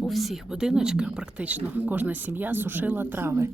у всіх будиночках практично кожна сім'я сушила трави.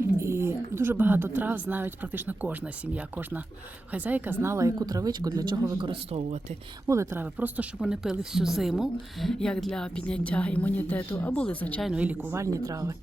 І дуже багато трав знають практично кожна сім'я, кожна хазяйка знала, яку травичку для чого використовувати. Були трави просто, щоб вони пили всю зиму, як для підняття імунітету, а були, звичайно, і лікувальні трави.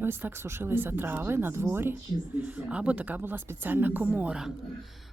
І ось так сушилися трави на дворі, або така була спеціальна комора.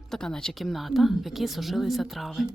Така, наче кімната, в якій сушилися трави.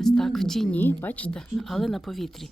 Ось так в тіні, бачите, але на повітрі.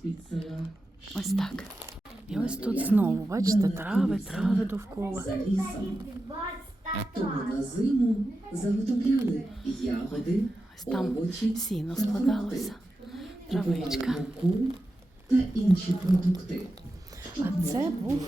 Ось так. І ось тут знову, бачите, трави, трави довкола. Тому на зиму заготовляли ягоди, Ось там сіно складалося, травичка. та інші продукти. А це був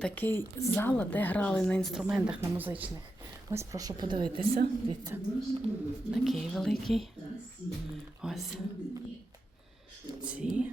такий зал, де грали на інструментах на музичних. Ось прошу подивитися. Дивіться. Такий великий. Ось. Ці.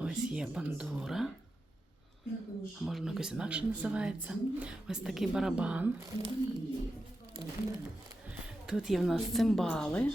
Ось є бандура. Може воно якось інакше називається. Ось такий барабан. Тут є в нас цимбали.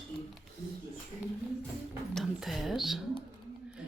Там теж.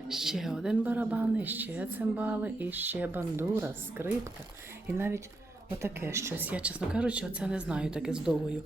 Ще один барабан, і ще цимбали, і ще бандура, скрипка. І навіть отаке щось. Я, чесно кажучи, оце не знаю таке з довгою,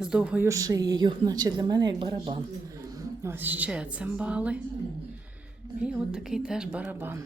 з довгою шиєю, наче для мене як барабан. Ось ще цимбали. І от такий теж барабан.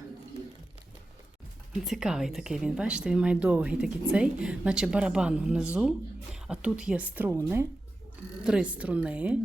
Цікавий такий він, бачите, він має довгий такий цей, наче барабан внизу, а тут є струни, три струни,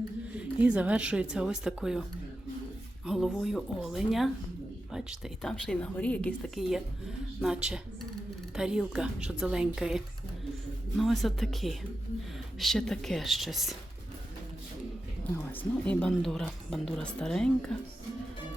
і завершується ось такою головою оленя. Бачите, і там ще й на горі якийсь такий є, наче тарілка, що дзеленькає. Ну, ось отакі. Ще таке щось. Ось, ну і бандура. Бандура старенька,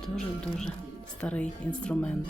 дуже-дуже старий інструмент.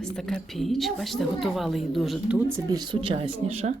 Ось така піч. Бачите, готували її дуже тут. Це більш сучасніша,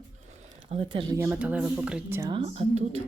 але теж є металеве покриття. А тут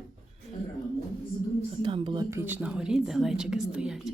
там була піч на горі, де глечики стоять.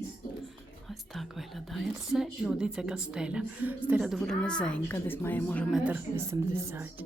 Ось так виглядає все. І водиться яка стеля. Стеля доволі низенька, десь має, може, метр вісімдесят.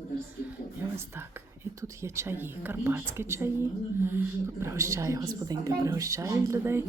І ось так. І тут є чаї, карпатські чаї. Тут пригощає господинка, пригощає людей.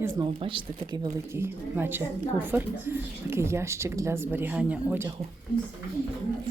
І знову, бачите, такий великий, наче куфер, такий ящик для зберігання одягу.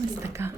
Ось така.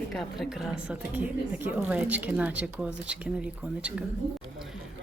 Яка прикраса, такі, такі овечки, наче козочки на віконечках.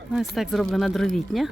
Ну, Ось так зроблена дровітня.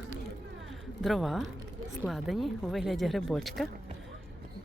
Дрова складені у вигляді грибочка.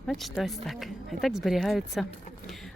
Бачите, ось так. І так зберігаються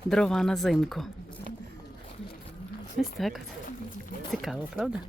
дрова на зимку. Ось так от. Цікаво, правда?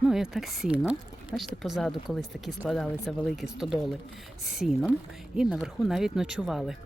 Ну і так сіно. Бачите, позаду колись такі складалися великі стодоли з сіном, і наверху навіть ночували.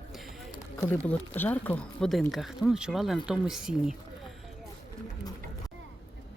Коли було жарко в будинках, то ночували на тому сіні.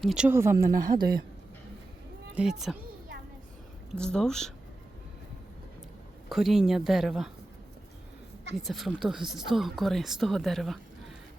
Нічого вам не нагадує. Дивіться, вздовж коріння дерева. Дивіться, того, з того кори, з того дерева.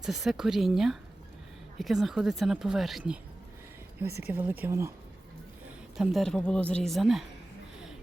Це все коріння, яке знаходиться на поверхні. І ось яке велике воно. Там дерево було зрізане,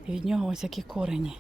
і від нього ось які корені.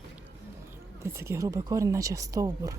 Дивіться, який грубий корінь, наче стовбур.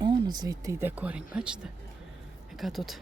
О, ну звідти йде корінь, бачите? Яка тут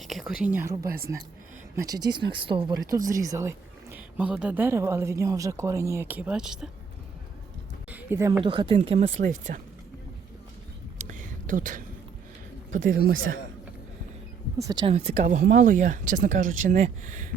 яке коріння грубезне. Наче дійсно як стовбури. Тут зрізали молоде дерево, але від нього вже корені які, бачите? Йдемо до хатинки мисливця. Тут подивимося. Звичайно, цікавого мало. Я, чесно кажучи, не,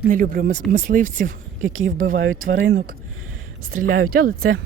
не люблю мисливців, які вбивають тваринок, стріляють, але це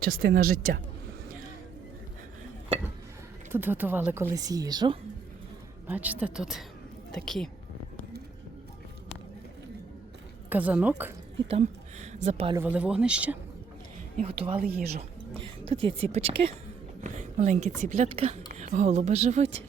частина життя. Тут готували колись їжу. Бачите, тут такий казанок, і там запалювали вогнище і готували їжу. Тут є ціпочки, маленькі ціплятка, голуби живуть.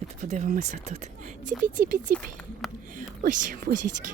Давайте подивимося тут. Ціпі, ціпі, ціпі. Ось бузічки.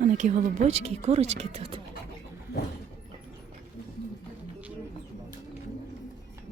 Вон які голубочки і курочки тут.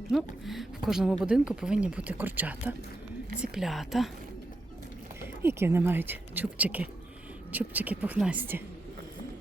Ну, в кожному будинку повинні бути курчата, ціплята. Які вони мають чубчики, чубчики пухнасті.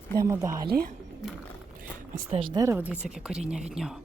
Йдемо далі. Ось теж дерево, дивіться, яке коріння від нього.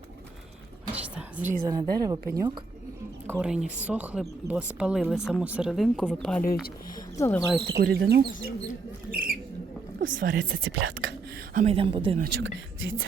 Зрізане дерево, пеньок. Корені всохли, бо спалили саму серединку, випалюють, заливають таку рідину. Ну, сваряться ціплятка. А ми йдемо в будиночок. Дивіться.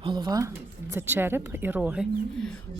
Голова це череп і роги.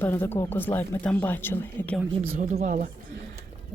Певно, такого козла, як ми там бачили, як я їм згодувала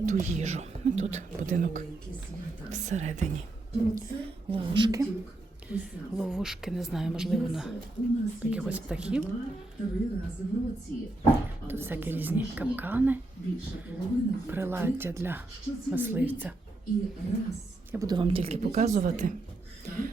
ту їжу. Ну, тут будинок всередині. Ловушки. Ловушки, не знаю, можливо, на якихось птахів. Тут всякі різні капкани, приладдя для мисливця. Я буду вам тільки показувати.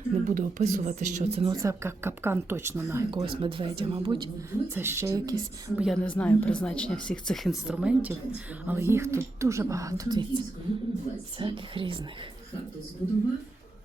Не буду описувати, що це. Ну, це капкан точно на якогось медведя, мабуть. Це ще якийсь, бо я не знаю призначення всіх цих інструментів, але їх тут дуже багато. Дивіться, всяких різних.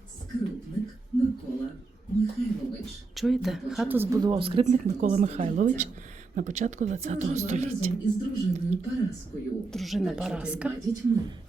Скрипник Микола Михайлович. Чуєте? Хату збудував скрипник Микола Михайлович на початку ХХ століття. Із дружиною Параскою. Дружина Параска.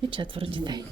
І четверо дітей.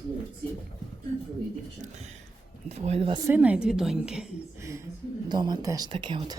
Двоє два сина і дві доньки. Дома теж таке от.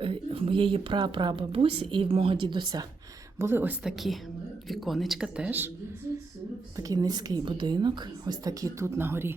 Е, В моєї прапрабабусі і в мого дідуся були ось такі віконечка теж. Такий низький будинок. Ось такий тут на горі.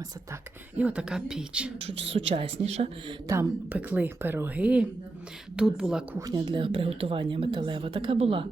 Ось отак. І отака піч. Сучасніша. Там пекли пироги. Тут була кухня для приготування металева. Така була.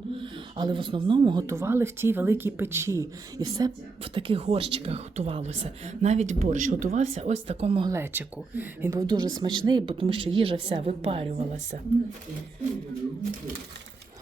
Але в основному готували в тій великій печі. І все в таких горщиках готувалося. Навіть борщ готувався ось в такому глечику. Він був дуже смачний, тому що їжа вся випарювалася.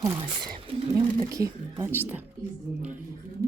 Ось. І ось такі, бачите,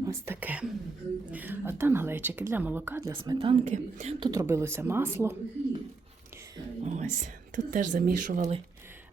ось таке. А там глечики для молока, для сметанки. Тут робилося масло. Ось. Тут теж замішували,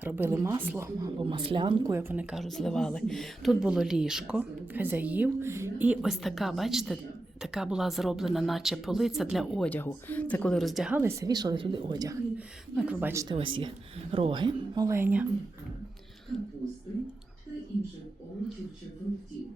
робили масло або маслянку, як вони кажуть, зливали. Тут було ліжко хазяїв. І ось така, бачите, така була зроблена, наче полиця для одягу. Це коли роздягалися, вішали туди одяг. Ну, як ви бачите, ось є роги оленя. капусти та інших овочів чи фруктів.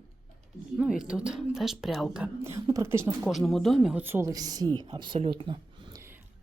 Ну і тут теж прялка. Ну, практично в кожному домі гуцули всі абсолютно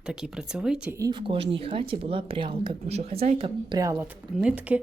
такі працьовиті, і в кожній хаті була прялка, тому що хазяйка пряла нитки,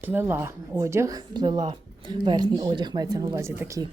плела одяг, плела верхній одяг, мається на увазі такі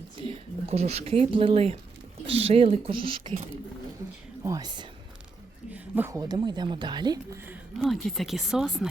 кожушки плели, шили кожушки. Ось. Виходимо, йдемо далі. О, дивіться, які сосни.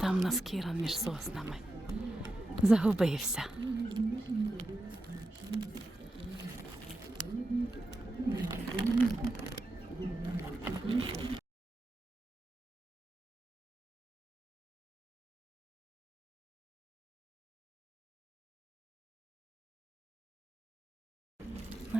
Там у нас між соснами. Загубився.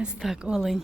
Ось так, олень.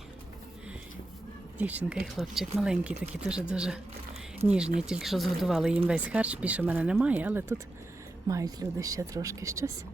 Дівчинка і хлопчик маленькі такі, дуже-дуже ніжні. Тільки що згодували їм весь харч, більше в мене немає, але тут мають люди ще трошки щось.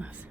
Ось.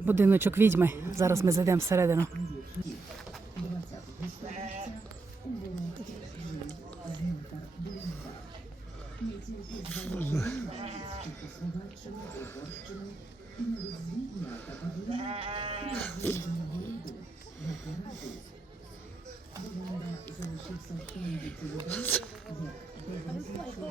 Будиночок відьми. Зараз ми зайдемо всередину. Ті.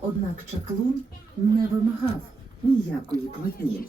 Однак чаклун не вимагав ніякої платні.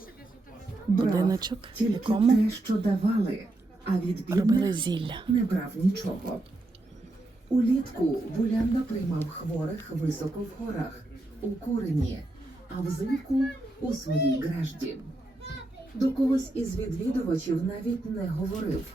Будиночок, тільки те, що давали, а від бідних зілля. не брав нічого. Улітку Булянда приймав хворих високо в горах, у курені, а взимку у своїй гражді. До когось із відвідувачів навіть не говорив,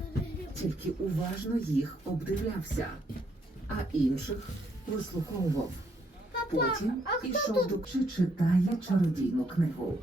тільки уважно їх обдивлявся, а інших вислуховував. Потім ішов до чи читає чародійну книгу.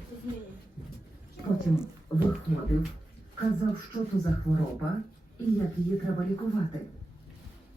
Потім виходив, казав, що то за хвороба і як її треба лікувати.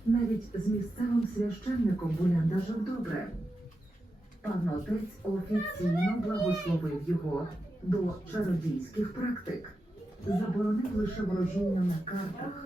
Навіть з місцевим священником Булянда жив добре. Пан отець офіційно благословив його до чародійських практик, заборонив лише ворожіння на картах.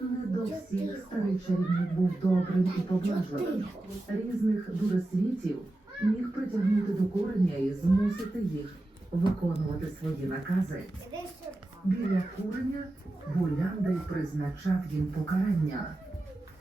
Не До всіх старий чарівник був добрим і поблажливим. Різних дуросвітів міг притягнути до куреня і змусити їх виконувати свої накази. Біля куреня Булянда й призначав їм покарання.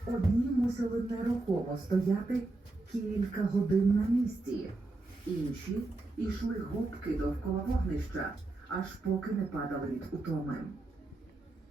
Одні мусили нерухомо стояти кілька годин на місці, інші йшли губки довкола вогнища, аж поки не падали від утоми.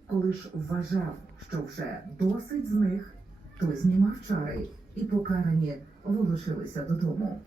Коли ж вважав, що вже досить з них, то знімав чари і покарані волошилися додому.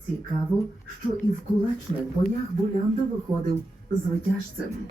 Цікаво, що і в кулачних боях Булянда виходив звитяжцем.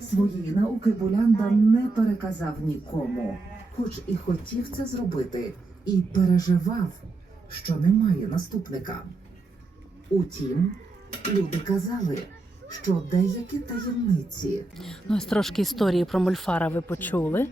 Свої науки Булянда не переказав нікому, хоч і хотів це зробити, і переживав, що немає наступника. Утім, люди казали, що деякі таємниці Ну, ось трошки історії про Мольфара ви почули.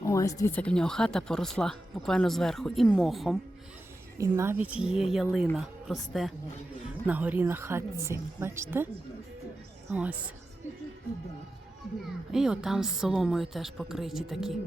Ось, дивіться, як в нього хата поросла буквально зверху і мохом. І навіть є ялина росте на горі на хатці. Бачите? Ось. І отам з соломою теж покриті такі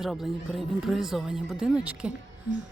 зроблені імпровізовані будиночки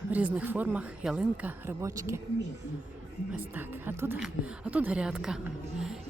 в різних формах, ялинка, грибочки. Ось так. А тут, а тут грядка.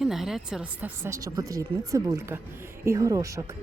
І на грядці росте все, що потрібно. Цибулька, і горошок,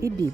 і біб,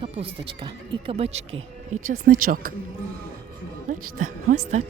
капусточка, і кабачки, і чесничок. Бачите, ось так.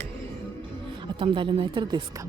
А там далі навіть редиска.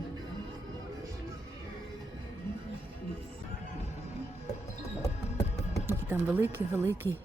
Який там великий, великий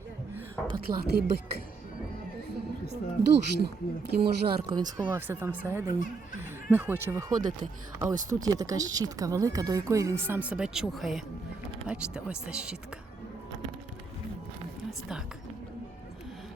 патлатий бик. Душно. Йому жарко, він сховався там всередині, не хоче виходити. А ось тут є така щітка велика, до якої він сам себе чухає. Бачите, ось ця щітка. Ось так.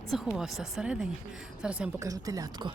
Заховався всередині. Зараз я вам покажу телятко,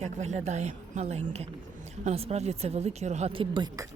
як виглядає маленьке. А насправді це великий рогатий бик.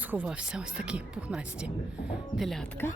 Сховався, ось такі пухнасті телятка.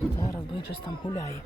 Зараз він щось там гуляє.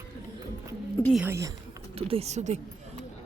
Бігає туди-сюди.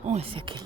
Ось який.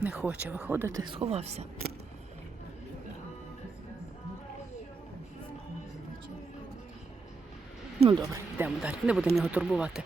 Не хоче виходити, сховався. Ну добре, йдемо далі. Не будемо його турбувати.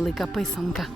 Велика писанка.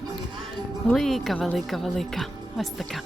Велика, велика, велика. Ось така.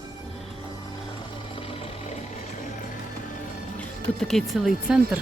Тут такий цілий центр,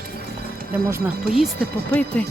де можна поїсти, попити,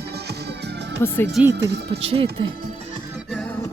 посидіти, відпочити.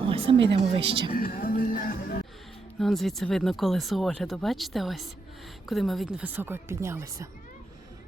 Ось, а ми йдемо вище. Ну, вон звідси видно колесо огляду, бачите ось, куди ми високо піднялися.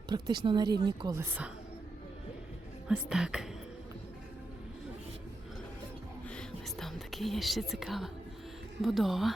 Практично на рівні колеса. Ось так. Ось є ще цікава будова.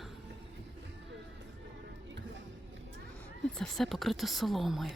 І це все покрито соломою.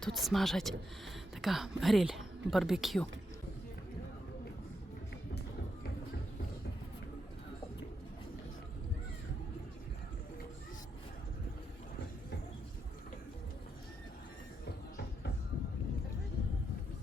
Тут смажать така гриль барбекю.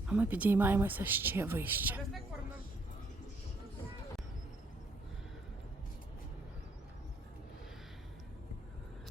А ми підіймаємося ще вище.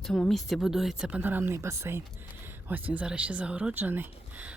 Цьому місці будується панорамний басейн. Ось він зараз ще загороджений,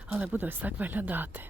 але буде ось так виглядати.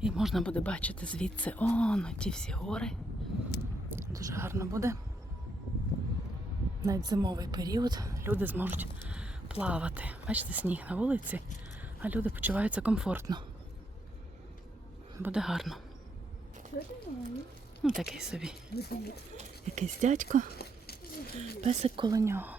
І можна буде бачити звідси он, ті всі гори. Дуже гарно буде. Навіть зимовий період люди зможуть плавати. Бачите, сніг на вулиці, а люди почуваються комфортно. Буде гарно. Ну, такий собі. Якийсь дядько, песик коло нього.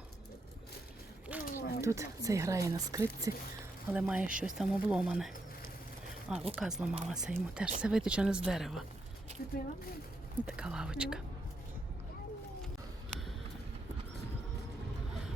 Тут цей грає на скрипці, але має щось там обломане. А, рука зламалася йому теж. Все витечено з дерева. Така лавочка.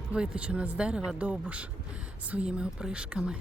Витечено з дерева довбуш своїми опришками,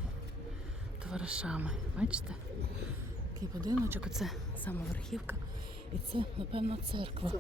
товаришами. Бачите? Такий будиночок, оце сама верхівка. І це, напевно, церква.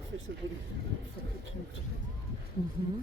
Угу.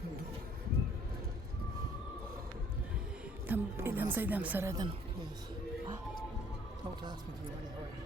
Там ідемо, зайдемо всередину.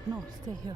No, stay here.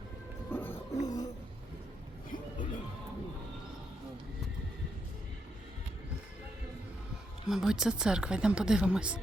Мабуть, це церква. Йдемо подивимось,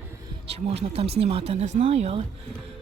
чи можна там знімати, не знаю, але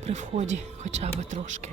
при вході хоча б трошки.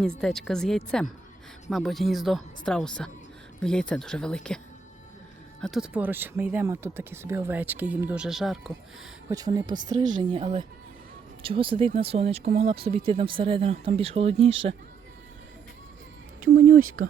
Гніздечко з яйцем. Мабуть, гніздо страуса. В яйце дуже велике. А тут поруч ми йдемо, тут такі собі овечки, їм дуже жарко. Хоч вони пострижені, але чого сидить на сонечку, могла б собі йти там всередину, там більш холодніше. Тюманюська.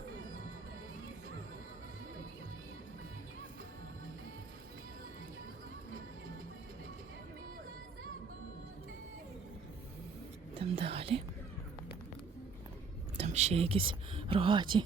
Ще якісь рогаті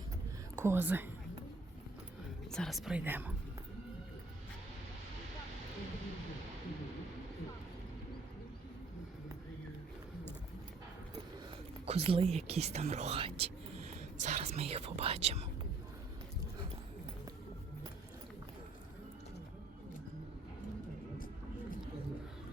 кози. Зараз пройдемо. Козли якісь там рогаті. Зараз ми їх побачимо.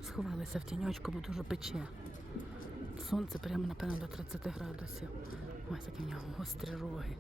Сховалися в тіньочку, бо дуже пече. Сонце прямо, напевно, до 30 градусів. Ось такі в нього гострі роги.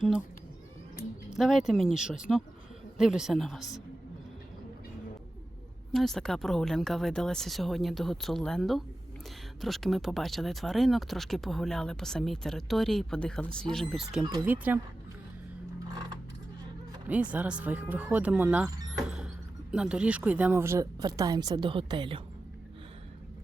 Ну, давайте мені щось, ну, дивлюся на вас. Ну, ось така прогулянка видалася сьогодні до Гуцулленду. Трошки ми побачили тваринок, трошки погуляли по самій території, подихали свіжим гірським повітрям. І зараз виходимо на, на доріжку, йдемо вже вертаємося до готелю.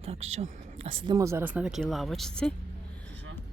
Так що, а сидимо зараз на такій лавочці.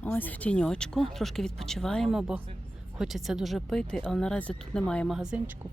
Ось в тіньочку, трошки відпочиваємо, бо хочеться дуже пити, але наразі тут немає магазинчику.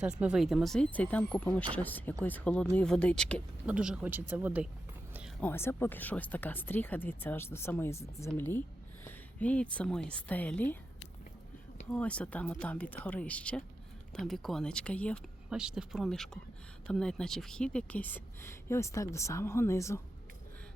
Зараз ми вийдемо звідси і там купимо щось, якоїсь холодної водички, бо дуже хочеться води. Ось, а поки що ось така стріха, дивіться, аж до самої землі, від самої стелі. Ось отам, отам від горища. Там віконечка є, бачите, в проміжку. Там навіть наче вхід якийсь. І ось так до самого низу.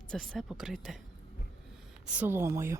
Це все покрите соломою.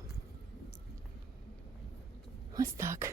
Ось так.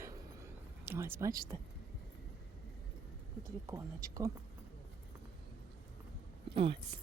Ось, бачите? Тут віконечко. Ось.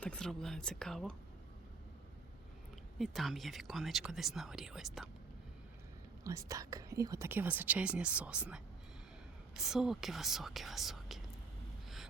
Так зроблено цікаво. І там є віконечко десь на горі, ось там. Ось так. І отакі височезні сосни. Високі, високі, високі.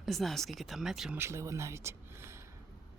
Не знаю, скільки там метрів, можливо, навіть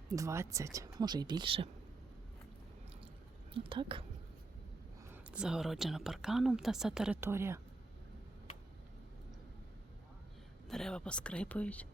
20, може і більше. Ну так. Загороджена парканом та вся територія. Дерева поскрипують.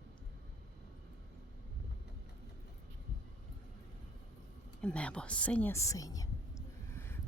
І небо синє-синє.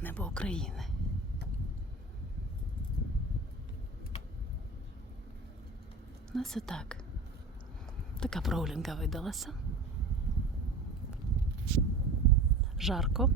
Небо України. Ну, це так. Така прогулянка видалася. Жарко.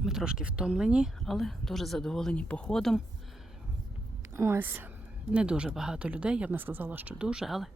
Ми трошки втомлені, але дуже задоволені походом. Ось, не дуже багато людей, я б не сказала, що дуже, але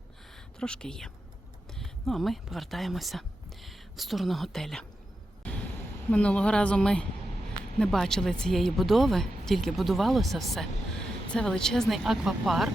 трошки є. Ну, а ми повертаємося в сторону готеля. Минулого разу ми не бачили цієї будови, тільки будувалося все. Це величезний аквапарк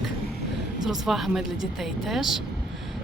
з розвагами для дітей теж.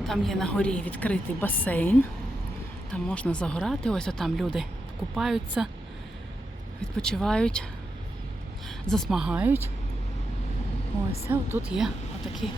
Там є на горі відкритий басейн. Там можна загорати. Ось там люди купаються, відпочивають, засмагають. Ось, а тут є отакі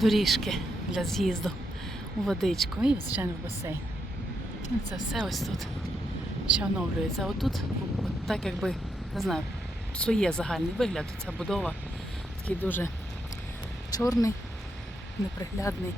доріжки для з'їзду у водичку і, звичайно, в басейн. І це все ось тут ще оновлюється. Отут, от так якби, не знаю, своє загальний вигляд. Ця будова такий дуже чорний, неприглядний.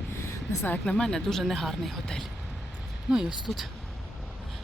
Не знаю, як на мене, дуже негарний готель. Ну і ось тут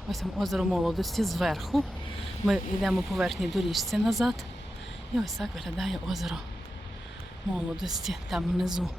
ось там озеро молодості зверху. Ми йдемо по верхній доріжці назад. І ось так виглядає озеро молодості. Там внизу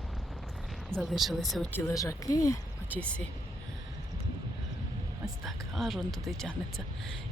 залишилися оті лежаки, оті всі. Ось так, аж вон туди тягнеться.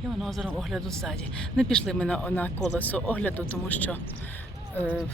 І воно озеро огляду ззаді. Не пішли ми на, на колесо огляду, тому що е,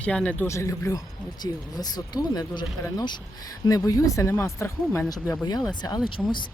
я не дуже люблю оті висоту, не дуже переношу. Не боюся, нема страху в мене, щоб я боялася, але чомусь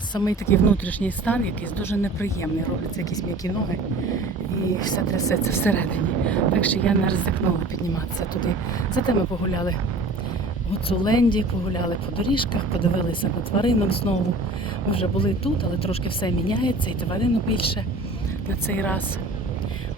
самий такий внутрішній стан якийсь дуже неприємний. Робляться якісь м'які ноги і все трясеться всередині. Так що я не ризикнула підніматися туди. Зате ми погуляли в Гуцуленді, погуляли по доріжках, подивилися на тваринок знову. Ми вже були тут, але трошки все міняється, і тваринок більше на цей раз.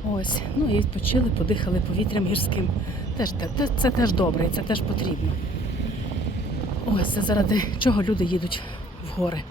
Ось, ну і відпочили, подихали повітрям гірським. Теж, те- те- це теж добре, і це теж потрібно. Ось це заради чого люди їдуть в гори.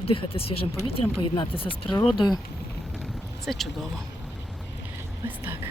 Подихати свіжим повітрям, поєднатися з природою. Це чудово. Ось так.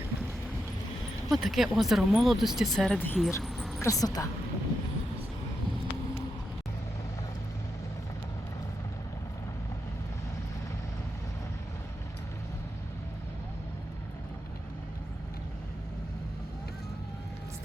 Ось таке озеро молодості серед гір. Красота.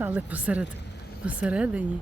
Стали посеред, посередині.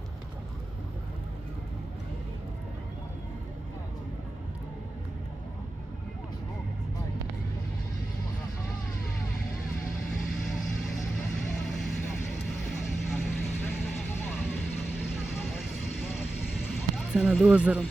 Це над озером.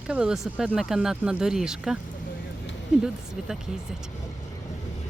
Така велосипедна канатна доріжка. Люди собі так їздять.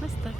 Ось так.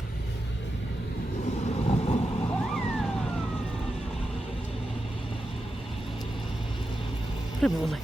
Прибули.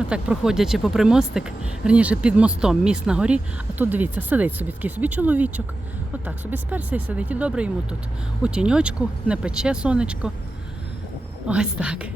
Отак, проходячи попри мостик, верніше під мостом міст на горі, а тут дивіться, сидить собі такий собі чоловічок. Отак собі сперся і сидить. І добре йому тут. У тіньочку, не пече сонечко. Ось так.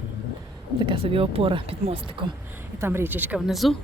Така собі опора під мостиком. І там річечка внизу.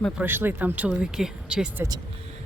Ми пройшли, там чоловіки чистять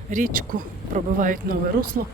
річку, пробивають нове русло,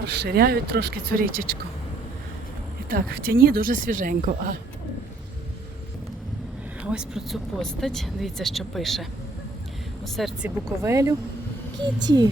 розширяють трошки цю річечку. І так, в тіні дуже свіженько. А Ось про цю постать. Дивіться, що пише. У серці Буковелю. Кіті,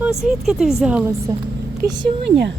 о, звідки ти взялася? Кисюня,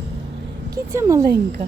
кітя маленька.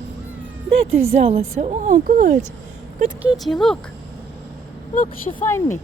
Де ти взялася? О, good. Good kitty, look. Look, she find me.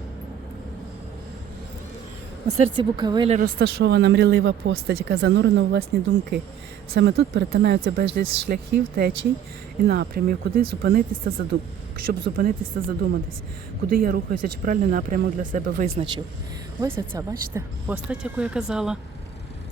У серці Буковеля розташована мрілива постать, яка занурена у власні думки. Саме тут перетинаються безліч шляхів, течій і напрямів, куди зупинитися задум... щоб зупинитися задуматись, куди я рухаюся, чи правильний напрямок для себе визначив. Ось оця, бачите, постать, яку я казала.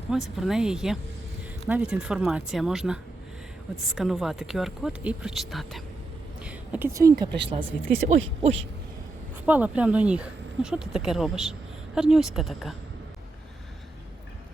Ось про неї є навіть інформація. Можна от сканувати QR-код і прочитати. А кіцюнька прийшла звідкись. Ой, ой, впала прямо до ніг. Ну що ти таке робиш? Гарнюська така.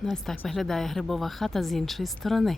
Ну, ось так виглядає грибова хата з іншої сторони.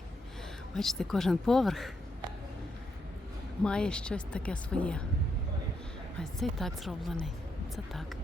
Бачите, кожен поверх має щось таке своє. Ось цей так зроблений. Це так.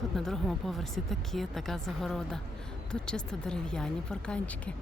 Тут на другому поверсі такі, така загорода. Тут чисто дерев'яні парканчики.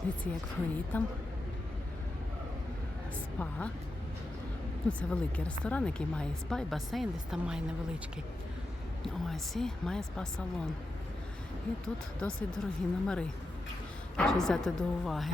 Дивіться, як вгорі там. Спа. Ну, це великий ресторан, який має спа, і басейн, десь там має невеличкий. Ось і має спа-салон. І тут досить дорогі номери, якщо взяти до уваги.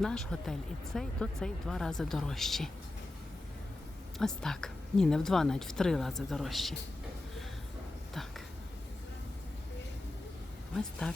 Наш готель і цей, то цей два рази дорожчий. Ось так. Ні, не в два, навіть в три рази дорожчі. Так. Ось так.